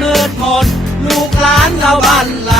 มืดมนลูกหลานเราบ้านเรา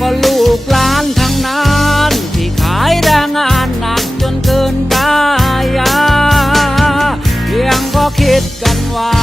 ก็ลูกหลานทั้งนั้นที่ขายแรงงานหนักจนเกินกายาเพียงก็คิดกันว่า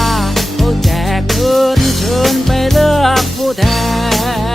เขาแจกเงินเชิญไปเลือกผู้แท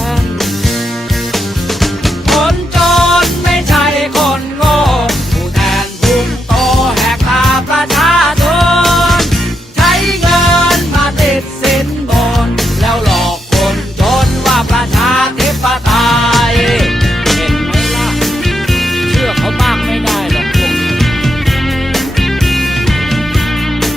น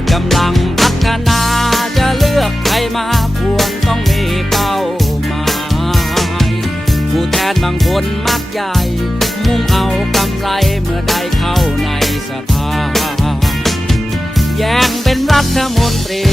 ศกำลังพัฒนาจะเลือกใครมาควรต้องมีเป้าหมายผู้แทนบางคนมักใหญ่ มุ่งเอากำไรเมื่อได้เข้าในสภา แย่งเป็นรัฐมนตรี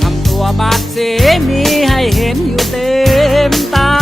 ทำตัวบาดเสียมีให้เห็นอยู่เต็มตา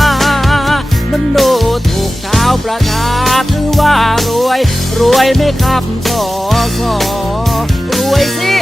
มันดูถูกชาประชาถือว่ารวย รวยไม่ขับสอสอรวยสิ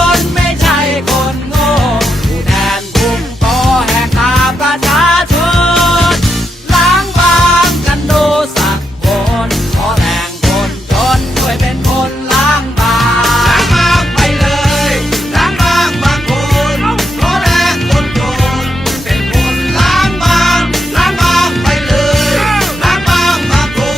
จ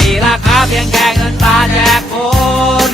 ตีราคาเพียงแค่เงินตาแจกคน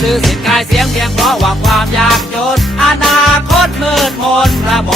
ซื้อสินค้าเสียงเพียงเพราะหวังความยากจนอนาคตมืดมนระบบ